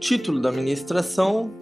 Título da ministração: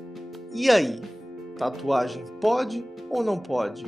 E aí? Tatuagem pode ou não pode?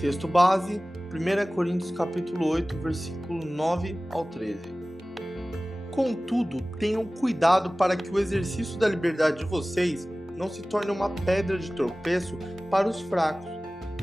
Texto base: 1 Coríntios capítulo 8, versículo 9 ao 13. Contudo, tenham cuidado para que o exercício da liberdade de vocês não se torne uma pedra de tropeço para os fracos.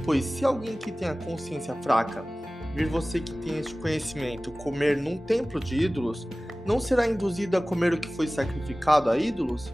Pois se alguém que tem a consciência fraca vir você que tem este conhecimento comer num templo de ídolos, não será induzido a comer o que foi sacrificado a ídolos?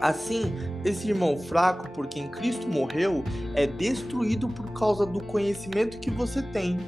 Assim, esse irmão fraco por quem Cristo morreu é destruído por causa do conhecimento que você tem.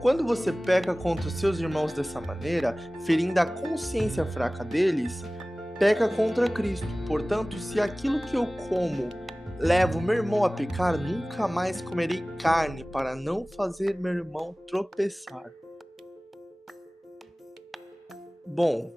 Quando você peca contra seus irmãos dessa maneira, ferindo a consciência fraca deles, peca contra Cristo. Portanto, se aquilo que eu como leva meu irmão a pecar, nunca mais comerei carne para não fazer meu irmão tropeçar. Bom,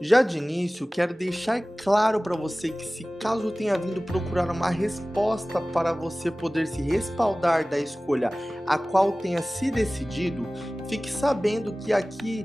já de início quero deixar claro para você que se caso tenha vindo procurar uma resposta para você poder se respaldar da escolha a qual tenha se decidido, fique sabendo que aqui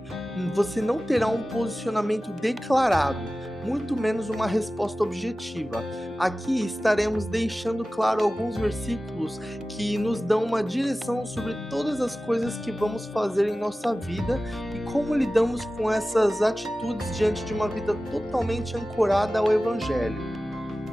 você não terá um posicionamento declarado muito menos uma resposta objetiva. Aqui estaremos deixando claro alguns versículos que nos dão uma direção sobre todas as coisas que vamos fazer em nossa vida e como lidamos com essas atitudes diante de uma vida totalmente ancorada ao Evangelho.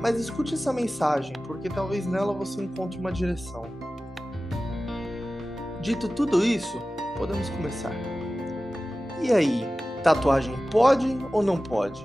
Mas escute essa mensagem, porque talvez nela você encontre uma direção. Dito tudo isso, podemos começar. E aí, tatuagem pode ou não pode?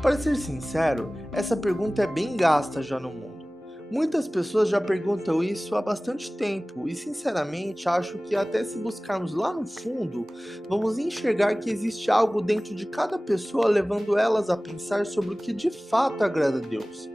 Para ser sincero, essa pergunta é bem gasta já no mundo. Muitas pessoas já perguntam isso há bastante tempo e, sinceramente, acho que até se buscarmos lá no fundo, vamos enxergar que existe algo dentro de cada pessoa levando elas a pensar sobre o que de fato agrada a Deus.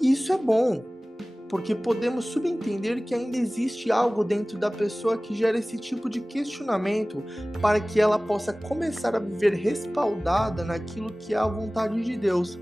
E isso é bom, porque podemos subentender que ainda existe algo dentro da pessoa que gera esse tipo de questionamento para que ela possa começar a viver respaldada naquilo que é a vontade de Deus.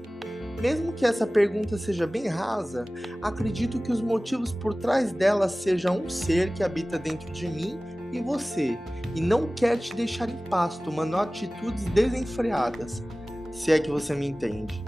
Mesmo que essa pergunta seja bem rasa, acredito que os motivos por trás dela sejam um ser que habita dentro de mim e você, e não quer te deixar em paz tomando atitudes desenfreadas, se é que você me entende.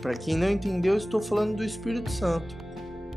Para quem não entendeu, estou falando do Espírito Santo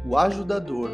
o ajudador,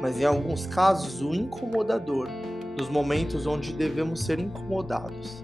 mas em alguns casos o incomodador, nos momentos onde devemos ser incomodados.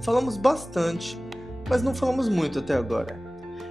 Falamos bastante, mas não falamos muito até agora.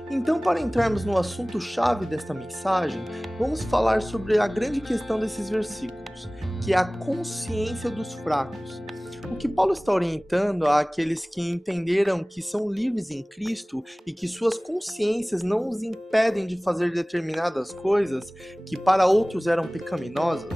Então, para entrarmos no assunto-chave desta mensagem, vamos falar sobre a grande questão desses versículos, que é a consciência dos fracos, o que Paulo está orientando àqueles que entenderam que são livres em Cristo e que suas consciências não os impedem de fazer determinadas coisas que para outros eram pecaminosas,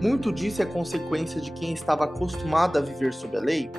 muito disso é consequência de quem estava acostumado a viver sob a lei,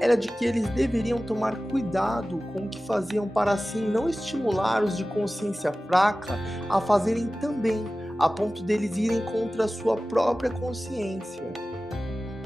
era de que eles deveriam tomar cuidado com o que faziam para assim não estimular os de consciência fraca a fazerem também, a ponto deles irem contra a sua própria consciência.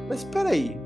Mas espera aí,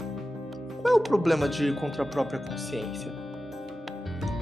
qual é o problema de ir contra a própria consciência?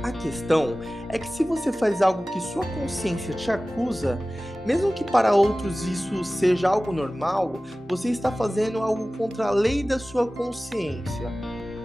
A questão é que se você faz algo que sua consciência te acusa, mesmo que para outros isso seja algo normal, você está fazendo algo contra a lei da sua consciência.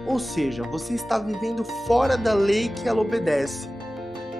Ou seja, você está vivendo fora da lei que ela obedece.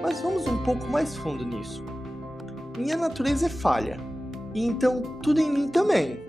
Mas vamos um pouco mais fundo nisso. Minha natureza é falha, e então tudo em mim também.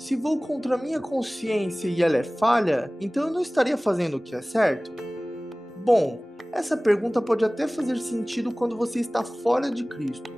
Se vou contra a minha consciência e ela é falha, então eu não estaria fazendo o que é certo? Bom, essa pergunta pode até fazer sentido quando você está fora de Cristo.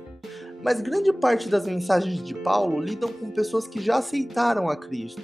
Mas grande parte das mensagens de Paulo lidam com pessoas que já aceitaram a Cristo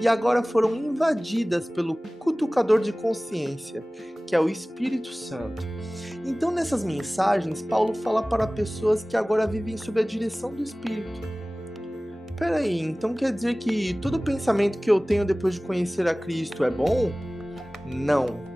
e agora foram invadidas pelo cutucador de consciência, que é o Espírito Santo. Então, nessas mensagens, Paulo fala para pessoas que agora vivem sob a direção do Espírito Peraí, então quer dizer que todo pensamento que eu tenho depois de conhecer a Cristo é bom? Não.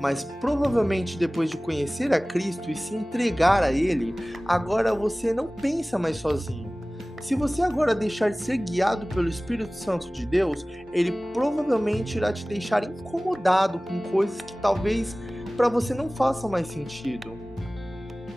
Mas provavelmente depois de conhecer a Cristo e se entregar a Ele, agora você não pensa mais sozinho. Se você agora deixar de ser guiado pelo Espírito Santo de Deus, ele provavelmente irá te deixar incomodado com coisas que talvez para você não façam mais sentido.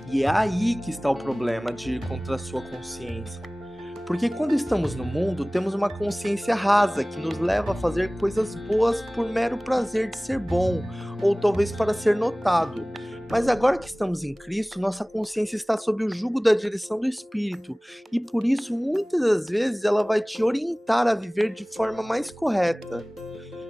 E é aí que está o problema de ir contra a sua consciência. Porque quando estamos no mundo, temos uma consciência rasa que nos leva a fazer coisas boas por mero prazer de ser bom, ou talvez para ser notado. Mas agora que estamos em Cristo, nossa consciência está sob o jugo da direção do Espírito, e por isso muitas das vezes ela vai te orientar a viver de forma mais correta.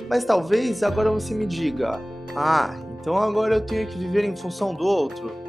Mas talvez agora você me diga: "Ah, então agora eu tenho que viver em função do outro".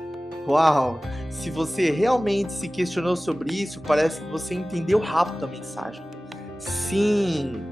Uau! Se você realmente se questionou sobre isso, parece que você entendeu rápido a mensagem. Sim,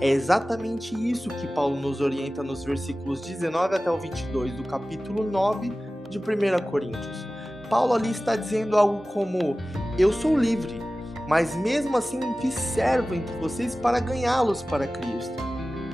é exatamente isso que Paulo nos orienta nos versículos 19 até o 22 do capítulo 9 de 1 Coríntios. Paulo ali está dizendo algo como: Eu sou livre, mas mesmo assim me fiz servo entre vocês para ganhá-los para Cristo.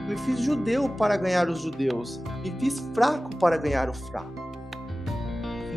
Me fiz judeu para ganhar os judeus, me fiz fraco para ganhar o fraco.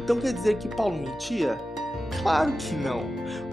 Então quer dizer que Paulo mentia? Claro que não.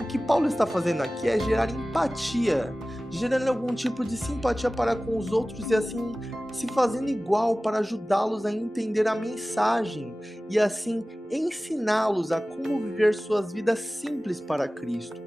O que Paulo está fazendo aqui é gerar empatia gerando algum tipo de simpatia para com os outros e assim se fazendo igual para ajudá-los a entender a mensagem e assim ensiná-los a como viver suas vidas simples para Cristo.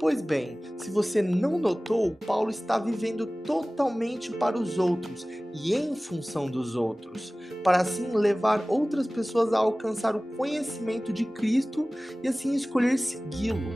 Pois bem, se você não notou, Paulo está vivendo totalmente para os outros e em função dos outros, para assim levar outras pessoas a alcançar o conhecimento de Cristo e assim escolher segui-lo.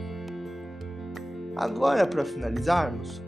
Agora, para finalizarmos,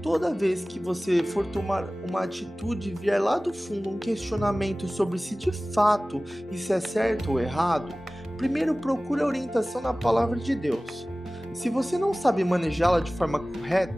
toda vez que você for tomar uma atitude e vier lá do fundo um questionamento sobre se de fato isso é certo ou errado, primeiro procure a orientação na palavra de Deus. Se você não sabe manejá-la de forma correta,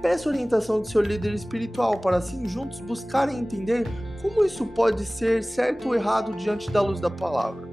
peça orientação do seu líder espiritual para assim juntos buscarem entender como isso pode ser certo ou errado diante da luz da palavra.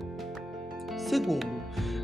Segundo,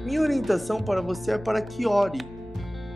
minha orientação para você é para que ore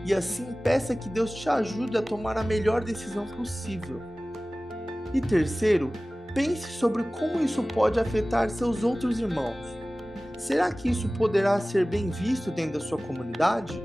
e assim peça que Deus te ajude a tomar a melhor decisão possível. E terceiro, pense sobre como isso pode afetar seus outros irmãos. Será que isso poderá ser bem visto dentro da sua comunidade?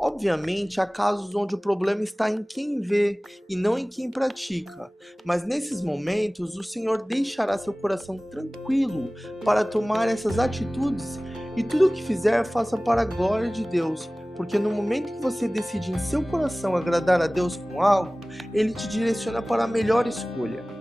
Obviamente, há casos onde o problema está em quem vê e não em quem pratica, mas nesses momentos o Senhor deixará seu coração tranquilo para tomar essas atitudes. E tudo o que fizer faça para a glória de Deus, porque no momento que você decide em seu coração agradar a Deus com algo, ele te direciona para a melhor escolha.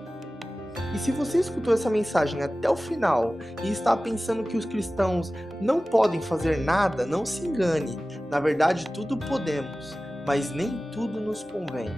E se você escutou essa mensagem até o final e está pensando que os cristãos não podem fazer nada, não se engane. Na verdade, tudo podemos, mas nem tudo nos convém.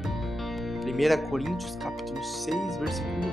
1 Coríntios capítulo 6, versículo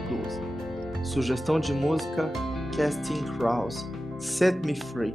12. Sugestão de música Casting Crowds, Set Me Free.